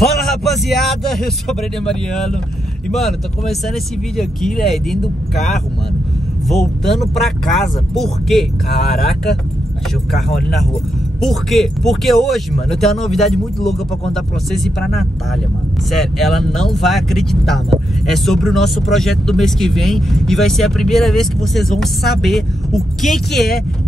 Fala rapaziada, eu sou o Brenner Mariano. E mano, tô começando esse vídeo aqui, velho, dentro do carro, mano. Voltando pra casa, por quê? Caraca, achei o carro ali na rua Por quê? Porque hoje, mano, eu tenho uma novidade muito louca pra contar pra vocês e pra Natália, mano Sério, ela não vai acreditar, mano É sobre o nosso projeto do mês que vem E vai ser a primeira vez que vocês vão saber o que que é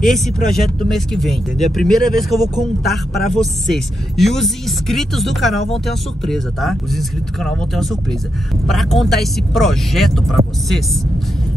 esse projeto do mês que vem, entendeu? É a primeira vez que eu vou contar pra vocês E os inscritos do canal vão ter uma surpresa, tá? Os inscritos do canal vão ter uma surpresa Pra contar esse projeto pra vocês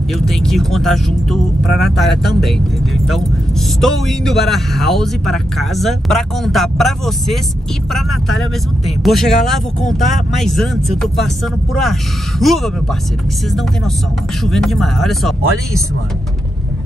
eu tenho que contar junto pra Natália também, entendeu? Então, estou indo para a house, para casa, pra contar pra vocês e pra Natália ao mesmo tempo. Vou chegar lá, vou contar, mas antes eu tô passando por uma chuva, meu parceiro, que vocês não tem noção, mano. Tá chovendo demais, olha só, olha isso, mano.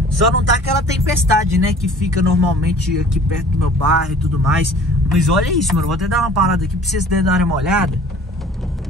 Só não tá aquela tempestade, né, que fica normalmente aqui perto do meu bairro e tudo mais. Mas olha isso, mano, vou até dar uma parada aqui pra vocês darem uma olhada.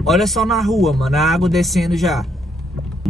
Olha só na rua, mano, a água descendo já.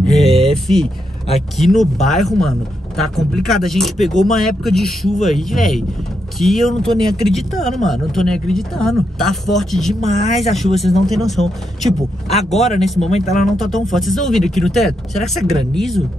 É, fi. Aqui no bairro, mano, tá complicado. A gente pegou uma época de chuva aí, velho, que eu não tô nem acreditando, mano. Não tô nem acreditando. Tá forte demais a chuva, vocês não tem noção. Tipo, agora, nesse momento, ela não tá tão forte. Vocês estão ouvindo aqui no teto? Será que isso é granizo?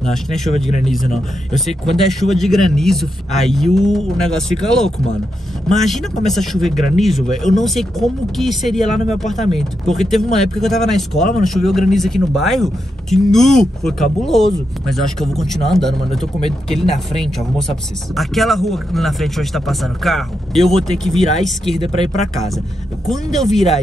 Não, acho que não é chuva de granizo, não. Eu sei que quando é chuva de granizo, aí o, o negócio fica louco, mano. Imagina começar a chover granizo, velho. Eu não sei como que seria lá no meu apartamento. Porque teve uma época que eu tava na escola, mano, choveu granizo aqui no bairro, que nu, foi cabuloso. Mas eu acho que eu vou continuar andando, mano. Eu tô com medo porque ali na frente, ó, vou mostrar pra vocês. Aquela rua na frente onde tá passando carro, eu vou ter que virar à esquerda pra ir pra casa. Quando eu virar à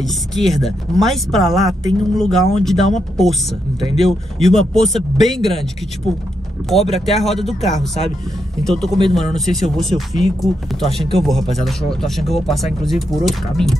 esquerda, mais pra lá tem um lugar onde dá uma poça, entendeu? E uma poça bem grande, que tipo tipo, cobre até a roda do carro, sabe? Então eu tô com medo, mano. Eu não sei se eu vou, se eu fico. Eu tô achando que eu vou, rapaziada. Eu tô achando que eu vou passar, inclusive, por outro caminho.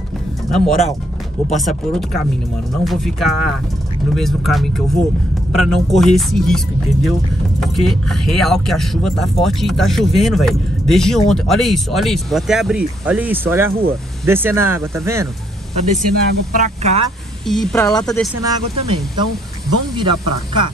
Na moral, vou passar por outro caminho, mano. Não vou ficar no mesmo caminho que eu vou pra não correr esse risco, entendeu? Porque real que a chuva tá forte e tá chovendo, velho. Desde ontem. Olha isso, olha isso. Vou até abrir. Olha isso, olha a rua. Descendo a água, tá vendo? Tá descendo a água pra cá e pra lá tá descendo a água também. Então, vamos virar pra cá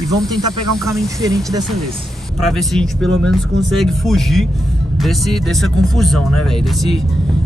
e vamos tentar pegar um caminho diferente dessa vez. Pra ver se a gente pelo menos consegue fugir desse, dessa confusão, né, velho? Desse,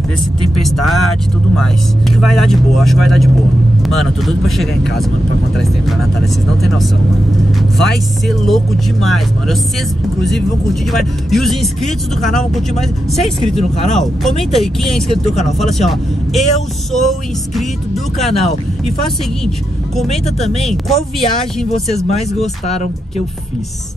desse tempestade e tudo mais. Acho que vai dar de boa, acho que vai dar de boa. Mano, tô doido pra chegar em casa, mano, pra encontrar esse tempo pra Natália. Vocês não tem noção, mano. Vai ser louco demais, mano. Vocês, inclusive, vão curtir demais. E os inscritos do canal vão curtir mais. Você é inscrito no canal? Comenta aí quem é inscrito do canal. Fala assim, ó. Eu sou inscrito do canal. E faz o seguinte, comenta também qual viagem vocês mais gostaram que eu fiz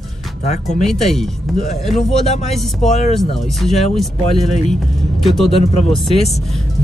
tá? Comenta aí. Eu não vou dar mais spoilers não. Isso já é um spoiler aí que eu tô dando pra vocês.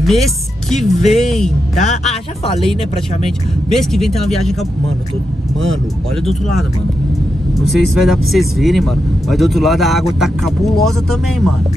Mês que vem, tá? Ah, já falei, né, praticamente. Mês que vem tem uma viagem que Mano, tô... Mano, olha do outro lado, mano. Não sei se vai dar pra vocês verem, mano. Mas do outro lado a água tá cabulosa também, mano.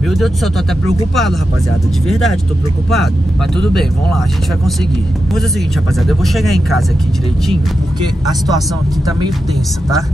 Meu Deus do céu, tô até preocupado, rapaziada. De verdade, tô preocupado. Mas tudo bem, vamos lá, a gente vai conseguir. Vou fazer o seguinte, rapaziada. Eu vou chegar em casa aqui direitinho, porque a situação aqui tá meio tensa, tá?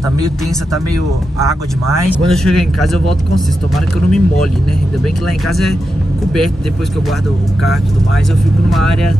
Tá meio tensa, tá meio água demais. Quando eu chegar em casa eu volto com vocês. Tomara que eu não me molhe, né? Ainda bem que lá em casa é coberto. Depois que eu guardo o carro e tudo mais, eu fico numa área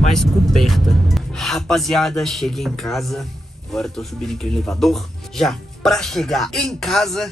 mais coberta. Rapaziada, cheguei em casa. Agora eu tô subindo aqui no elevador. Já pra chegar em casa.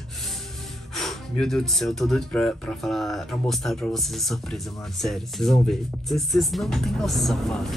Meu Deus do céu, eu tô doido pra, pra falar, pra mostrar pra vocês a surpresa, mano. Sério, vocês vão ver. Vocês não tem noção, mano.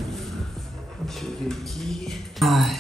Deixa eu ver aqui. Ai.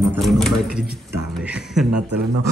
Natália não vai acreditar, velho. Natália não.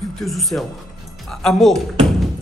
Meu Deus do céu. A amor!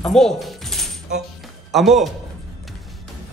Amor! Oh, amor!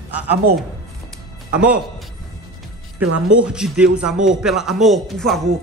A amor! Amor! Pelo amor de Deus, amor! Pela amor, por favor!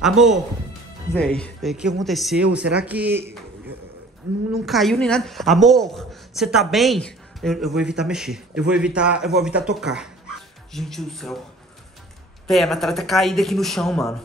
Amor! Véi, o que aconteceu? Será que não caiu nem nada? Amor, você tá bem? Eu, eu, vou evitar mexer. Eu vou evitar, eu vou evitar tocar. Gente do céu. Véi, a Natália tá caída aqui no chão, mano.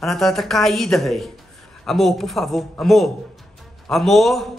A Natália tá caída, velho. Amor, por favor. Amor. Amor.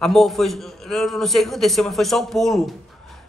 Amor, foi... Eu não sei o que aconteceu, mas foi só um pulo.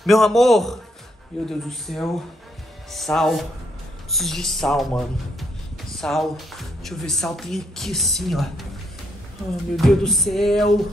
Meu amor. Meu Deus do céu. Sal. Preciso de sal, mano. Sal. Deixa eu ver, sal tem aqui assim, ó. Oh, meu Deus do céu.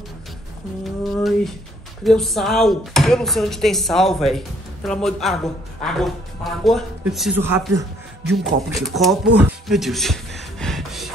Ai. Cadê o sal? Eu não sei onde tem sal, velho. Pelo amor de... Água. Água. Água. Eu preciso rápido de um copo aqui. Copo. Meu Deus.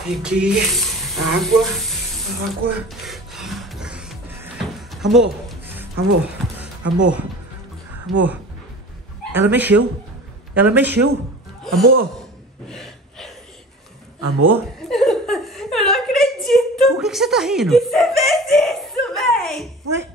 Aqui. Água. Água. Amor, amor, amor, amor. Ela mexeu. Ela mexeu. Amor. Amor? Eu não acredito Por que, que você tá rindo? que você fez isso, véi! Ué,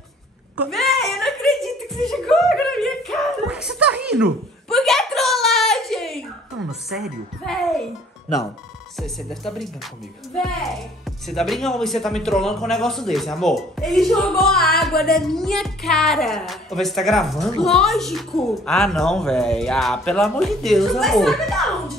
co- Véi, eu não acredito que você água na minha por cara! que, que você tá rindo? Porque é trollagem! Mano, sério? Véi, Não, você você deve estar brincando comigo. véi, Você tá brincando comigo, você tá me trollando com um negócio desse, amor. ele jogou água na minha cara! Ô, véi, Você tá gravando? Lógico! Ah, não, velho. Ah, pelo amor de Deus, Mas amor. sabe da onde?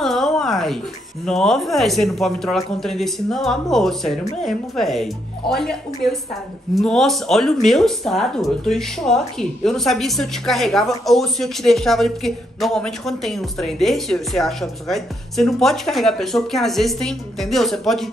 Não, ai. Não, velho. Você não pode me trollar com um trem desse, não, amor. Sério mesmo, velho. Olha o meu estado. Nossa, olha o meu estado. Eu tô em choque. Eu não sabia se eu te carregava ou se eu te deixava ali, porque normalmente quando tem uns trem desse, você acha a pessoa caída, você não pode carregar a pessoa, porque às vezes tem, entendeu? Você pode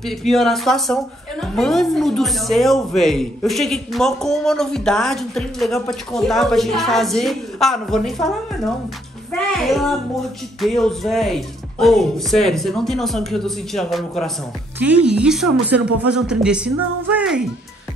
pi- piorar a situação. Mano do céu, velho. Eu cheguei com uma novidade, um treino legal pra te contar, pra gente fazer. Ah, não vou nem falar mais, não. Véi! Pelo amor de Deus, véi. Ô, sério, você não tem noção do que eu tô sentindo agora no meu coração. Que isso, amor? Você não pode fazer um trem desse, não, véi.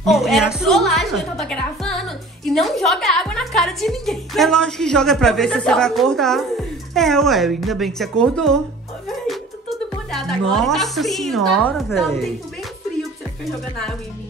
Ou me era trollagem, eu tava gravando. E não joga água na cara de ninguém. É lógico que joga pra ver se você vai acordar. É, ué, ainda bem que você acordou. Ô, Véi, eu tô toda molhada agora. tá Nossa frio, senhora, tá, Tá um ficar jogando água em mim.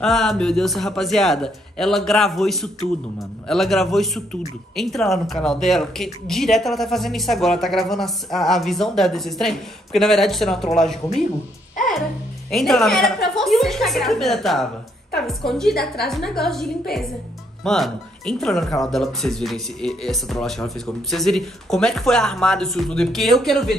Ah, meu Deus, rapaziada. Ela gravou isso tudo, mano. Ela gravou isso tudo. Entra lá no canal dela, porque direto ela tá fazendo isso agora. Ela tá gravando a, a- a visão dela desses trem. Porque na verdade isso era uma trollagem comigo. Era. Entra Nem lá no era canal. pra você E onde tá que essa gravando. câmera tava? Tava escondida atrás do negócio de limpeza. Mano, entra lá no canal dela pra vocês verem esse- essa trollagem que ela fez comigo. Pra vocês verem como é que foi armado isso tudo. Porque eu quero ver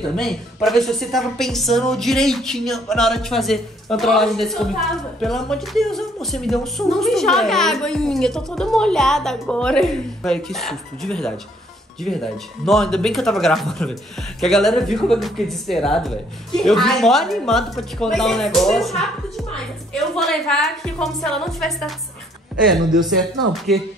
também, pra ver se você tava pensando direitinho na hora de fazer uma trollagem desse que comigo. Pelo amor de Deus, amor, você me deu um susto. Não me joga velho. água em mim, eu tô toda molhada agora. Velho, que susto, de verdade. De verdade. Não, ainda bem que eu tava gravando, velho. Que a galera viu como eu fiquei desesperado, velho. Que Eu raiva. mó animado pra te contar um Mas esse foi negócio. rápido demais. Eu vou levar aqui como se ela não tivesse dado certo. É, não deu certo não, porque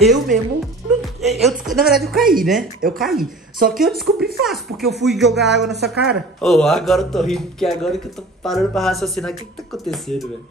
eu mesmo. não- Eu, na verdade, eu caí, né? Eu caí. Só que eu descobri fácil, porque eu fui jogar água na sua cara. Ô, agora eu tô rindo, porque agora que eu tô parando pra raciocinar, o que que tá acontecendo, velho?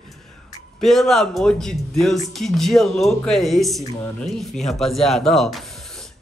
Pelo amor de Deus, que dia louco é esse, mano? Enfim, rapaziada, ó.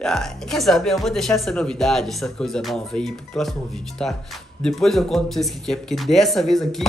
ah, Quer saber? Eu vou deixar essa novidade, essa coisa nova aí pro próximo vídeo, tá? Depois eu conto pra vocês o que que é, porque dessa vez aqui.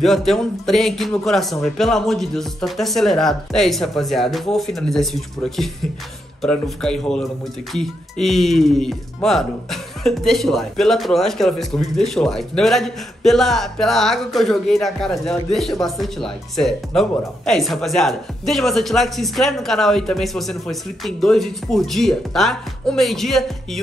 Deu até um trem aqui no meu coração, velho. Pelo amor de Deus, tá até acelerado. É isso, rapaziada. Eu vou finalizar esse vídeo por aqui. pra não ficar enrolando muito aqui. E. Mano, deixa o like. Pela trollagem que ela fez comigo, deixa o like. Na verdade, pela, pela água que eu joguei na cara dela, deixa bastante like. Sério, na moral. É isso, rapaziada. Deixa bastante like. Se inscreve no canal aí também se você não for inscrito. Tem dois vídeos por dia, tá? Um meio-dia e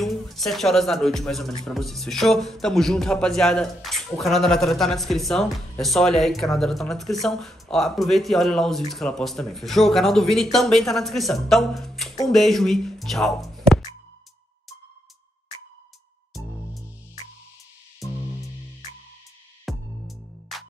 um sete horas da noite, mais ou menos, pra vocês. Fechou? Tamo junto, rapaziada. O canal da Natália tá na descrição. É só olhar aí que o canal dela tá na descrição. Ó, aproveita e olha lá os vídeos que ela posta também. Fechou? O canal do Vini também tá na descrição. Então, um beijo e tchau.